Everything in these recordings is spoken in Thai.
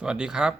สวัสดีครับ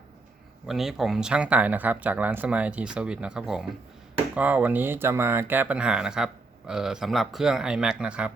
วันนี้ผมช่างต่ายนะครับ จากร้านสม i ทีสวิตนะครับผม ก็วันนี้จะมาแก้ปัญหานะครับเอ่อสำหรับเครื่อง iMac นะครับ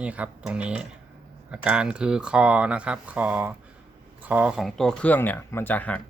นี่ครับตรงนี้ อาการคือคอนะครับคอคอของตัวเครื่องเนี่ยมันจะหัก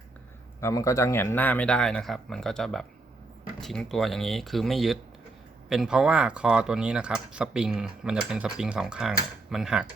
แล้วมันก็จะแหงนหน้าไม่ได้นะครับ มันก็จะแบบทิ้งตัวอย่างนี้คือไม่ยึด เป็นเพราะว่าคอตัวนี้นะครับสปริงมันจะเป็นสปริงสองข้างเนี่ยมันหัก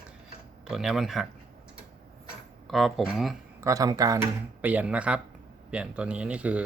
ตัวนี้มันหัก ก็ผม ก็ทำการเปลี่ยนนะครับ เปลี่ยนตัวนี้นี่คือ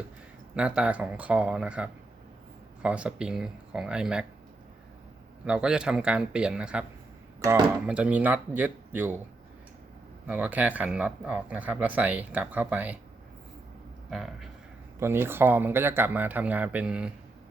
หน้าตาของคอนะครับ คอสปริงของ iMac เราก็จะทำการเปลี่ยนนะครับ ก็มันจะมีน็อตยึดอยู่ เราก็แค่ขันน็อตออกนะครับ แล้วใส่กลับเข้าไป ตัวนี้คอมันก็จะกลับมาทำงานเป็น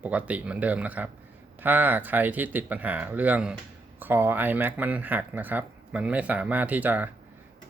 ปกติเหมือนเดิมนะครับ ถ้าใครที่ติดปัญหาเรื่องคอ iMac มันหักนะครับ มันไม่สามารถที่จะ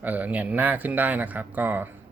เออแงนหน้าขึ้นได้นะครับ ก็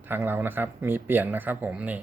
ทางเรานะครับ มีเปลี่ยนนะครับ ผมนี่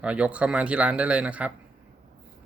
ก็ยกเข้ามาที่ร้านได้เลยนะครับ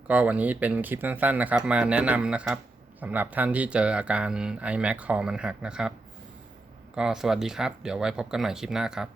ก็วันนี้เป็นคลิปสั้นๆนะครับ มาแนะนำนะครับสำหรับท่านที่เจออาการ iMac คอมันหักนะครับ ก็สวัสดีครับ เดี๋ยวไว้พบกันใหม่คลิปหน้าครับ